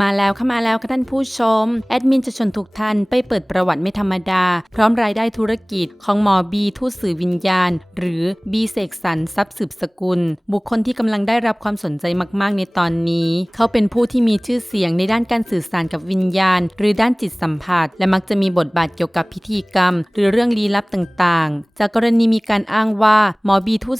มาแล้วค่ะมาแล้วค่ะท่านผู้ชม แอดมินจะชวนทุกท่านไปเปิดประวัติไม่ธรรมดา พร้อมรายได้ธุรกิจของหมอบีทูตสื่อวิญญาณ หรือบีเสกสรรทรัพย์สืบสกุล บุคคลที่กำลังได้รับความสนใจมากๆ ในตอนนี้ เขาเป็นผู้ที่มีชื่อเสียงในด้านการสื่อสารกับวิญญาณ หรือด้านจิตสัมผัส และมักจะมีบทบาทเกี่ยวกับพิธีกรรม หรือเรื่องลี้ลับต่างๆ จากกรณีมีการอ้างว่าหมอบีทูต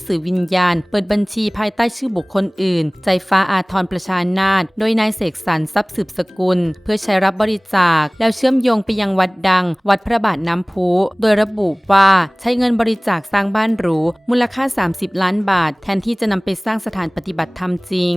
สื่อวิญญาณ เปิดบัญชีภายใต้ชื่อบุคคลอื่น ใจฟ้าอาทรประชานาถโดยนายเสกสรรทรัพย์สืบสกุล เพื่อใช้รับบริจาค แล้วเชื่อมโยงไปยังวัดดัง วัดพระบาทน้ำพุ โดยระบุว่าใช้เงินบริจาคสร้างบ้านหรู มูลค่า 30 ล้านบาท แทนที่จะนำไปสร้างสถานปฏิบัติธรรมจริง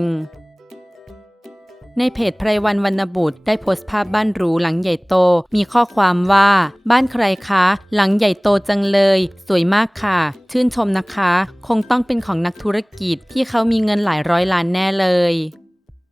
ในเพจไพรวันวรรณบุตรได้โพสต์ภาพบ้านหรูหลังใหญ่โต มีข้อความว่า บ้านใครคะ หลังใหญ่โตจังเลย สวยมากค่ะ ชื่นชมนะคะ คงต้องเป็นของนักธุรกิจที่เขามีเงินหลายร้อยล้านแน่เลย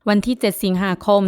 วันที่ 7 สิงหาคม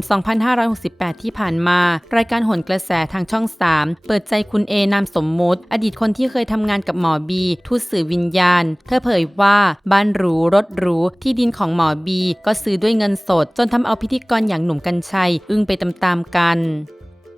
2568 ที่ผ่านมา รายการหนกระแสทางช่อง 3 เปิดใจคุณเอนามสมมุติ อดีตคนที่เคยทำงานกับหมอบี ทูตสื่อวิญญาณ เธอเผยว่าบ้านหรู รถหรู ที่ดินของหมอบี ก็ซื้อด้วยเงินสด จนทำเอาพิธีกรอย่างหนุ่มกัญชัย อึ้งไปตามๆกัน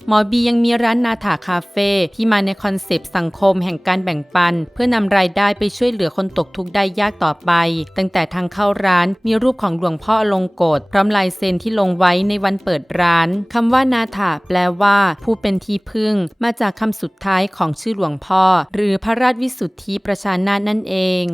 หมอบียังมีร้านนาถาคาเฟ่ที่มาในคอนเซปต์สังคมแห่งการแบ่งปัน เพื่อนำรายได้ไปช่วยเหลือคนตกทุกข์ได้ยากต่อไป ตั้งแต่ทางเข้าร้านมีรูปของหลวงพ่อลงกฎพร้อมลายเซ็นที่ลงไว้ในวันเปิดร้านคำว่านาถาแปลว่าผู้เป็นที่พึ่ง มาจากคำสุดท้ายของชื่อหลวงพ่อ หรือพระราชวิสุทธิประชานาถนั่นเอง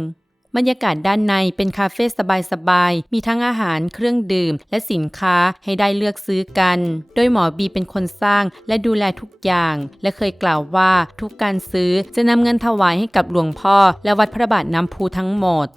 บรรยากาศด้านในเป็นคาเฟ่สบายๆ มีทั้งอาหารเครื่องดื่ม และสินค้าให้ได้เลือกซื้อกัน โดยหมอบีเป็นคนสร้างและดูแลทุกอย่าง และเคยกล่าวว่าทุกการซื้อจะนำเงินถวายให้กับหลวงพ่อ และวัดพระบาทน้ำพุทั้งหมด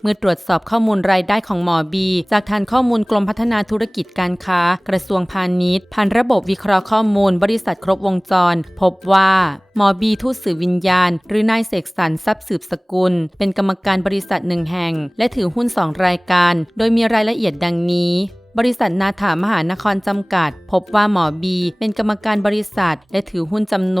เมื่อตรวจสอบข้อมูลรายได้ของหมอบี จากฐานข้อมูลกรมพัฒนาธุรกิจการค้า กระทรวงพาณิชย์ ผ่านระบบวิเคราะห์ข้อมูล บริษัทครบวงจร พบว่าหมอบีทูตสื่อวิญญาณ หรือนายเสกสรรทรัพย์สืบสกุล เป็นกรรมการบริษัทหนึ่งแห่ง และถือหุ้นสองรายการ โดยมีรายละเอียดดังนี้ บริษัทนาถามหานครจำกัด พบว่าหมอบีเป็นกรรมการบริษัท และถือหุ้นจำน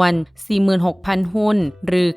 วน 46,000 หุ้น หรือ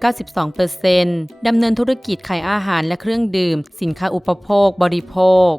92%ดำเนินธุรกิจขายอาหารและเครื่องดื่ม สินค้าอุปโภค บริโภค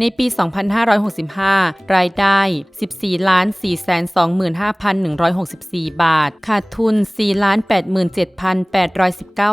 ในปี 2565 รายได้ 14 425,164 บาท ขาดทุน 4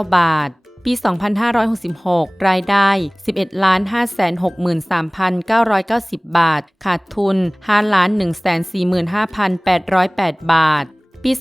87,819 บาท ปี 2566 รายได้ 11 563,990 บาท ขาดทุน5 145,808 บาทปี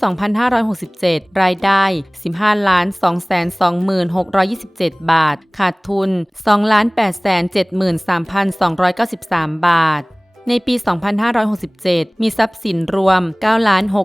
2567 รายได้ 15 226,627 บาท ขาดทุน2 873,293 บาท ในปี 2567 มีทรัพย์สินรวม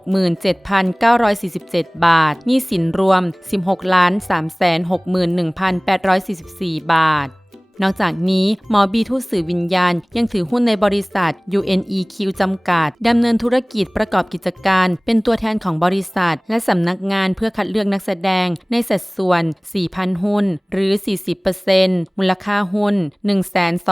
967,947 บาทหนี้สินรวม 16 361,844 บาทนอกจากนี้หมอบีทูตสื่อวิญญาณ ยังถือหุ้นในบริษัท UNEQ จำกัด ดำเนินธุรกิจประกอบกิจการ เป็นตัวแทนของบริษัท และสำนักงานเพื่อคัดเลือกนักแสดง ในสัดส่วน 4,000 หุ้น หรือ 40%มูลค่าหุ้น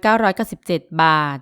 12,997 บาท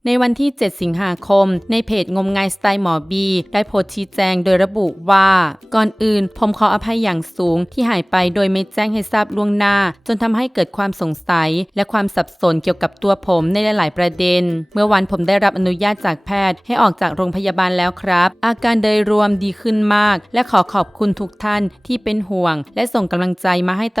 ในวันที่ 7 สิงหาคม ในเพจงมงายสไตล์หมอบี ได้โพสต์ชี้แจงโดยระบุว่า ก่อนอื่น ผมขออภัยอย่างสูงที่หายไปโดยไม่แจ้งให้ทราบล่วงหน้า จนทำให้เกิดความสงสัย และความสับสนเกี่ยวกับตัวผมในหลาย ๆ ประเด็น เมื่อวันผมได้รับอนุญาตจากแพทย์ ให้ออกจากโรงพยาบาลแล้วครับ อาการโดยรวมดีขึ้นมาก และขอขอบคุณทุกท่านที่เป็นห่วง และส่งกำลังใจมาให้ต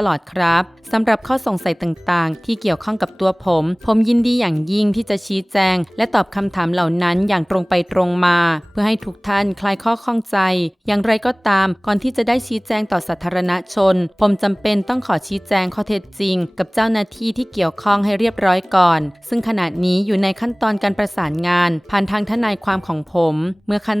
ลอดครับสำหรับข้อสงสัยต่าง ๆ ที่เกี่ยวข้องกับตัวผม ผมยินดีอย่างยิ่งที่จะชี้แจงและตอบคำถามเหล่านั้นอย่างตรงไปตรงมา เพื่อให้ทุกท่านคลายข้อข้องใจ อย่างไรก็ตามก่อนที่จะได้ชี้แจงต่อสาธารณชน ผมจำเป็นต้องขอชี้แจงข้อเท็จจริง กับเจ้าหน้าที่ที่เกี่ยวข้องให้เรียบร้อยก่อน ซึ่งขณะนี้อยู่ในขั้นตอนการประสานงาน ผ่านทางทนายความของผม เมื่อขั้น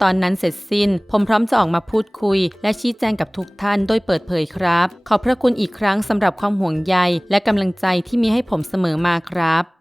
ตอนนั้นเสร็จสิ้น ผมพร้อมจะออกมาพูดคุย และชี้แจงกับทุกท่านโดยเปิดเผยครับ ขอบพระคุณอีกครั้งสำหรับความห่วงใย และกำลังใจที่มีให้ผมเสมอมาครับ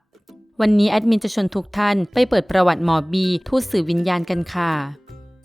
วันนี้แอดมินจะชวนทุกท่านไปเปิดประวัติหมอบีทูตสื่อวิญญาณกันค่ะ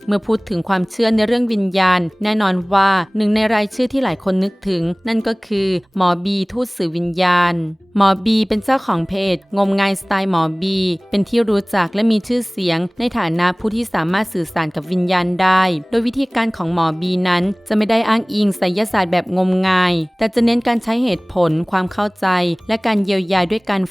เมื่อพูดถึงความเชื่อในเรื่องวิญญาณ แน่นอนว่าหนึ่งในรายชื่อที่หลายคนนึกถึง นั่นก็คือหมอบีทูตสื่อวิญญาณ หมอบีเป็นเจ้าของเพจ งมงายสไตล์หมอบี เป็นที่รู้จักและมีชื่อเสียง ในฐานะผู้ที่สามารถสื่อสารกับวิญญาณได้ โดยวิธีการของหมอบีนั้น จะไม่ได้อ้างอิงไสยศาสตร์แบบงมงาย แต่จะเน้นการใช้เหตุผล ความเข้าใจ และการเยียวยาด้วยการ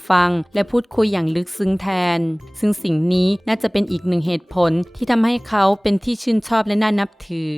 ฟัง และพูดคุยอย่างลึกซึ้งแทน ซึ่งสิ่งนี้น่าจะเป็นอีกหนึ่งเหตุผลที่ทำให้เขาเป็นที่ชื่นชอบและน่านับถือ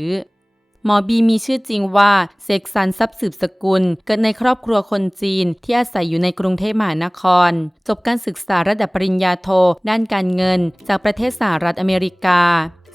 หมอบีมีชื่อจริงว่าเสกสรรทรัพย์สืบสกุล เกิดในครอบครัวคนจีนที่อาศัยอยู่ในกรุงเทพมหานคร จบการศึกษาระดับปริญญาโท ด้านการเงิน จากประเทศสหรัฐอเมริกา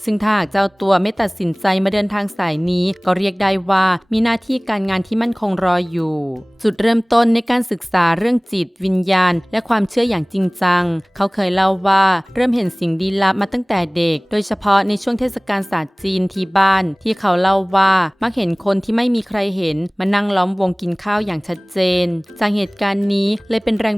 ซึ่งถ้าหากเจ้าตัวไม่ตัดสินใจมาเดินทางสายนี้ ก็เรียกได้ว่ามีหน้าที่การงานที่มั่นคงรออยู่ จุดเริ่มต้นในการศึกษาเรื่องจิตวิญญาณ และความเชื่ออย่างจริงจัง เขาเคยเล่าว่าเริ่มเห็นสิ่งลี้ลับมาตั้งแต่เด็ก โดยเฉพาะในช่วงเทศกาลศาสตร์จีนที่บ้าน ที่เขาเล่าว่ามักเห็นคนที่ไม่มีใครเห็นมานั่งล้อมวงกินข้าวอย่างชัดเจน จากเหตุการณ์นี้เลยเป็นแรง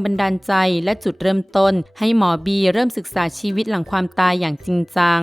บันดาลใจและจุดเริ่มต้น ให้หมอบีเริ่มศึกษาชีวิตหลังความตายอย่างจริงจัง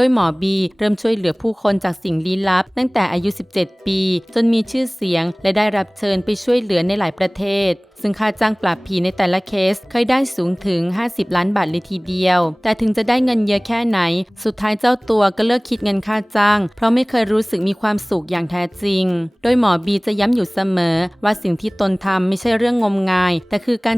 โดยหมอบีเริ่มช่วยเหลือผู้คนจากสิ่งลี้ลับ ตั้งแต่อายุ 17 ปี จนมีชื่อเสียง และได้รับเชิญไปช่วยเหลือในหลายประเทศ ซึ่งค่าจ้างปราบผีในแต่ละเคสเคยได้สูงถึง 50 ล้านบาทเลยทีเดียว แต่ถึงจะได้เงินเยอะแค่ไหน สุดท้ายเจ้าตัวก็เลิกคิดเงินค่าจ้าง เพราะไม่เคยรู้สึกมีความสุขอย่างแท้จริง โดยหมอบีจะย้ำอยู่เสมอ ว่าสิ่งที่ตนทำไม่ใช่เรื่องงมงาย แต่คือการ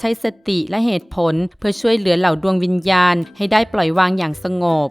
ใช้สติและเหตุผล เพื่อช่วยเหลือเหล่าดวงวิญญาณ ให้ได้ปล่อยวางอย่างสงบ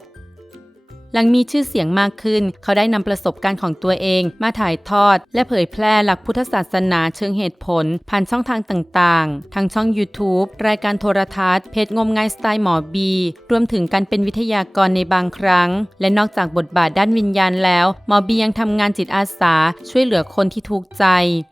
หลังมีชื่อเสียงมากขึ้น เขาได้นำประสบการณ์ของตัวเอง มาถ่ายทอด และเผยแพร่หลักพุทธศาสนาเชิงเหตุผล ผ่านช่องทางต่างๆ ทั้งช่อง YouTube รายการโทรทัศน์ เพจงมงายสไตล์หมอบี รวมถึงการเป็นวิทยากรในบางครั้ง และนอกจากบทบาทด้านวิญญาณแล้ว หมอบียังทำงานจิตอาสา ช่วยเหลือคนที่ทุกข์ใจ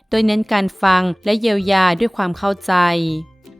โดยเน้นการฟังและเยียวยาด้วยความเข้าใจ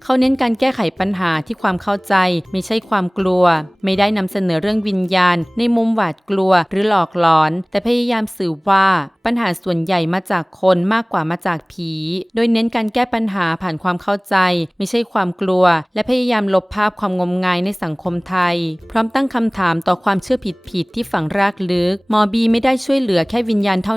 เขาเน้นการแก้ไขปัญหาที่ความเข้าใจ ไม่ใช่ความกลัว ไม่ได้นำเสนอเรื่องวิญญาณ ในมุมหวาดกลัวหรือหลอกหลอน แต่พยายามสื่อว่าปัญหาส่วนใหญ่มาจากคนมากกว่ามาจากผี โดยเน้นการแก้ปัญหาผ่านความเข้าใจ ไม่ใช่ความกลัว และพยายามลบภาพความงมงายในสังคมไทย พร้อมตั้งคำถามต่อความเชื่อผิดๆที่ฝังรากลึกหมอบีไม่ได้ช่วยเหลือแค่วิญญาณเท่า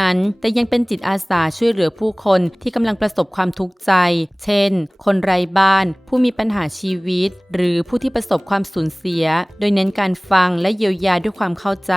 นั้น แต่ยังเป็นจิตอาสาช่วยเหลือผู้คนที่กำลังประสบความทุกข์ใจ เช่น คนไร้บ้านผู้มีปัญหาชีวิต หรือผู้ที่ประสบความสูญเสีย โดยเน้นการฟังและเยียวยาด้วยความเข้าใจ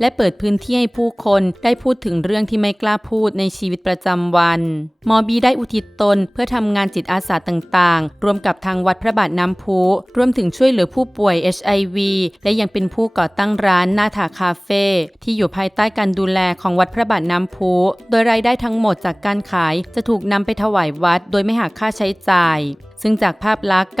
และเปิดพื้นที่ให้ผู้คนได้พูดถึงเรื่องที่ไม่กล้าพูดในชีวิตประจำวันหมอบีได้อุทิศตนเพื่อทำงานจิตอาสาต่างๆ รวมกับทางวัดพระบาทน้ำพุรวมถึงช่วยเหลือผู้ป่วย HIV และยังเป็นผู้ก่อตั้งร้านหน้าถาคาเฟ่ที่อยู่ภายใต้การดูแลของวัดพระบาทน้ำพุโดยรายได้ทั้งหมดจากการขายจะถูกนำไปถวายวัดโดยไม่หักค่าใช้จ่าย ซึ่งจากภาพลักษณ์ก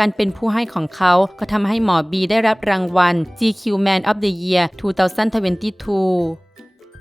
ารเป็นผู้ให้ของเขาก็ทำให้หมอบีได้รับรางวัล GQ Man of the Year 2022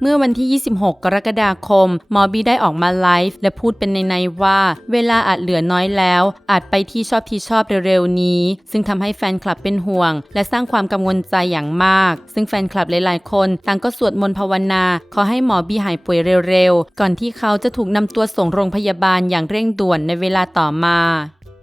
เมื่อวันที่ 26 กรกฎาคม หมอบีได้ออกมาไลฟ์และพูดเป็นในๆว่า เวลาอาจเหลือน้อยแล้ว อาจไปที่ชอบที่ชอบเร็วๆนี้ ซึ่งทำให้แฟนคลับเป็นห่วง และสร้างความกังวลใจอย่างมาก ซึ่งแฟนคลับหลายๆ คน ต่างก็สวดมนต์ภาวนา ขอให้หมอบีหายป่วยเร็วๆ ก่อนที่เขาจะถูกนำตัวส่งโรงพยาบาลอย่างเร่งด่วนในเวลาต่อมา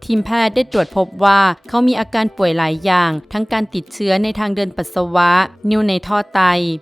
ทีมแพทย์ได้ตรวจพบว่าเขามีอาการป่วยหลายอย่าง ทั้งการติดเชื้อในทางเดินปัสสาวะ นิ่วในท่อไต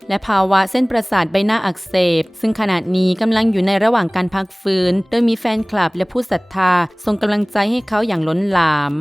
และภาวะเส้นประสาทใบหน้าอักเสบ ซึ่งขณะนี้กำลังอยู่ในระหว่างการพักฟื้น โดยมีแฟนคลับและผู้ศรัทธาส่งกำลังใจให้เขาอย่างล้นหลาม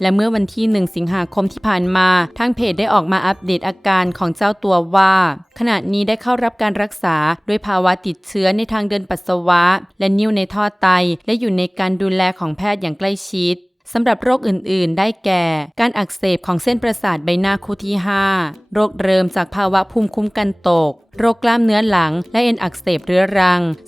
และเมื่อวันที่ 1 สิงหาคมที่ผ่านมา ทางเพจได้ออกมาอัปเดตอาการของเจ้าตัวว่า ขณะนี้ได้เข้ารับการรักษาด้วยภาวะติดเชื้อในทางเดินปัสสาวะ และนิ่วในท่อไต และอยู่ในการดูแลของแพทย์อย่างใกล้ชิดสำหรับโรคอื่น ๆ ได้แก่ การอักเสบของเส้นประสาทใบหน้าคู่ที่ 5 โรคเริมจากภาวะภูมิคุ้มกันตก โรคกล้ามเนื้อหลัง และเอ็นอักเสบเรื้อรัง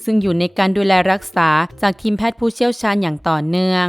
ซึ่งอยู่ในการดูแลรักษาจากทีมแพทย์ผู้เชี่ยวชาญอย่างต่อเนื่อง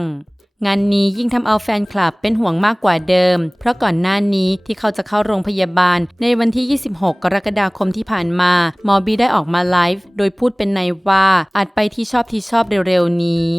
งานนี้ยิ่งทำเอาแฟนคลับเป็นห่วงมากกว่าเดิม เพราะก่อนหน้านี้ที่เขาจะเข้าโรงพยาบาล ในวันที่ 26 กรกฎาคมที่ผ่านมาหมอบีได้ออกมาไลฟ์โดยพูดเป็นในว่าอาจไปที่ชอบที่ชอบเร็วๆนี้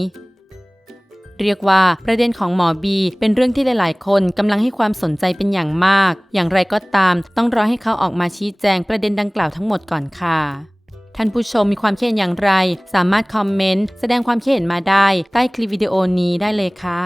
เรียกว่าประเด็นของหมอบี เป็นเรื่องที่หลาย ๆ คนกำลังให้ความสนใจเป็นอย่างมาก อย่างไรก็ตาม ต้องรอให้เขาออกมาชี้แจงประเด็นดังกล่าวทั้งหมดก่อนค่ะ ท่านผู้ชมมีความคิดเห็นอย่างไร สามารถคอมเมนต์แสดงความคิดเห็นมาได้ใต้คลิปวิดีโอนี้ได้เลยค่ะ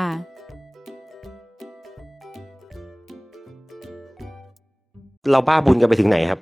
เราบ้าบุญกันไปถึงไหนครับ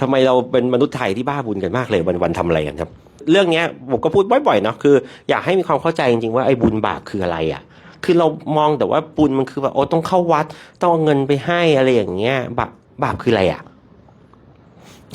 ทำไมเราเป็นมนุษย์ไทยที่บ้าบุญกันมากเลยวันวันทำอะไรกันครับ เรื่องเนี้ยผมก็พูดบ่อยๆเนาะคือ อยากให้มีความเข้าใจจริงๆว่าไอ้บุญบาปคืออะไรอะ คือเรามองแต่ว่าบุญมันคือแบบโอ้ต้องเข้าวัด ต้องเอาเงินไปให้อะไรอย่างเงี้ยบาปบาปคืออะไรอะ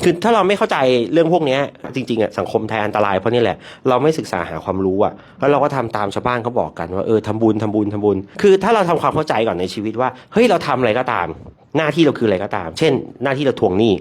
คือถ้าเราไม่เข้าใจเรื่องพวกเนี้ยจริงๆอะสังคมไทยอันตรายเพราะนี่แหละเราไม่ศึกษาหาความรู้อะแล้วเราก็ทำตามชาวบ้านเขาบอกกันว่าเออทำบุญทำบุญทำบุญ คือถ้าเราทำความเข้าใจก่อนในชีวิตว่าเฮ้ยเราทำอะไรก็ตาม หน้าที่เราคืออะไรก็ตาม เช่น หน้าที่เราทวงหนี้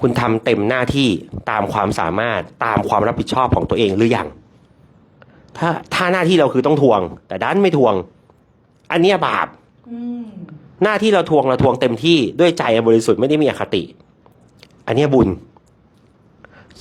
คุณทำเต็มหน้าที่ตามความสามารถตามความรับผิดชอบของตัวเองหรือยังถ้าถ้าหน้าที่เราคือต้องทวง แต่ด้านไม่ทวง อันเนี้ยบาปหน้าที่เราทวงเราทวงเต็มที่ด้วยใจบริสุทธิ์ไม่ได้มีอคติ อันนี้บุญ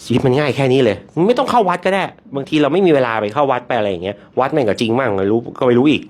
ชีวิตมันง่ายแค่นี้เลย ไม่ต้องเข้าวัดก็ได้ บางทีเราไม่มีเวลาไปเข้าวัดไปอะไรอย่างเงี้ย วัดแม่งก็จริงมั่งไม่รู้ก็ไม่รู้อีก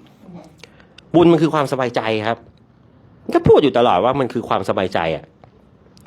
บุญมันคือความสบายใจครับ ก็พูดอยู่ตลอดว่ามันคือความสบายใจอะ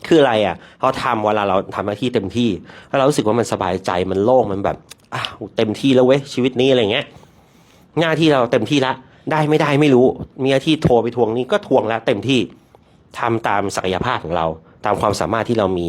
คืออะไรอะเราทำเวลาเราทำหน้าที่เต็มที่แล้วเรารู้สึกว่ามันสบายใจมันโล่งมันแบบอ้าวเต็มที่แล้วเว้ยชีวิตนี้อะไรเงี้ย หน้าที่เราเต็มที่ละได้ไม่ได้ไม่รู้ มีหน้าที่โทรไปทวงนี่ก็ทวงแล้วเต็มที่ทำตามศักยภาพของเรา ตามความสามารถที่เรามี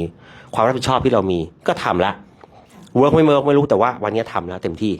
ความรับผิดชอบที่เรามีก็ทำละเวิร์กไม่เวิร์กไม่รู้แต่ว่าวันนี้ทำแล้วเต็มที่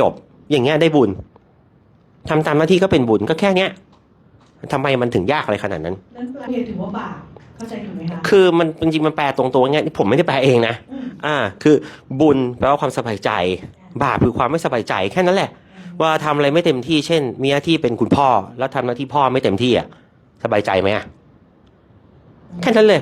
จบอย่างเงี้ยได้บุญทำตามหน้าที่ก็เป็นบุญก็แค่เนี้ยทำไมมันถึงยากอะไรขนาดนั้นนั่นแปลถือว่าบาปเข้าใจถูกไหมคะคือมันจริงๆมันแปลตรงตัวง่ายผมไม่ได้แปลเองนะอืมอ่า คือบุญแปลว่าความสบายใจ บาปคือความไม่สบายใจแค่นั้นแหละ ว่าทำอะไรไม่เต็มที่เช่น มีหน้าที่เป็นคุณพ่อ แล้วทำหน้าที่พ่อไม่เต็มที่อะสบายใจไหมอะแค่นั้นเลย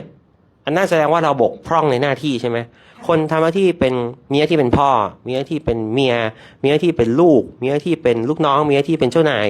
อันน่าแสดงว่าเราบกพร่องในหน้าที่ใช่ไหมคนทำหน้าที่เป็นมีหน้าที่เป็นพ่อ มีหน้าที่เป็นเมีย มีหน้าที่เป็นลูก มีหน้าที่เป็นลูกน้อง มีหน้าที่เป็นเจ้านาย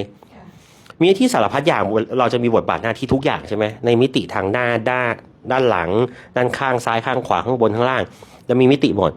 มีหน้าที่สารพัดอย่างเราจะมีบทบาทหน้าที่ทุกอย่างใช่ไหมในมิติทางด้าด้านด้านหลัง ด้านข้างซ้ายข้างขวาข้างบนข้างล่างจะมีมิติหมด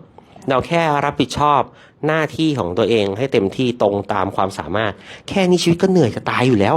เราแค่รับผิดชอบหน้าที่ของตัวเองให้เต็มที่ตรงตามความสามารถ แค่นี้ชีวิตก็เหนื่อยจะตายอยู่แล้ว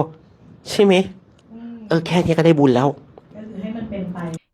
ใช่ไหมเออแค่นี้ก็ได้บุญแล้ว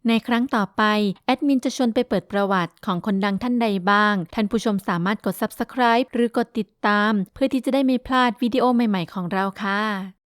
ในครั้งต่อไป แอดมินจะชวนไปเปิดประวัติของคนดังท่านใดบ้าง ท่านผู้ชมสามารถกด subscribe หรือกดติดตาม เพื่อที่จะได้ไม่พลาดวิดีโอใหม่ ๆ ของเราค่ะ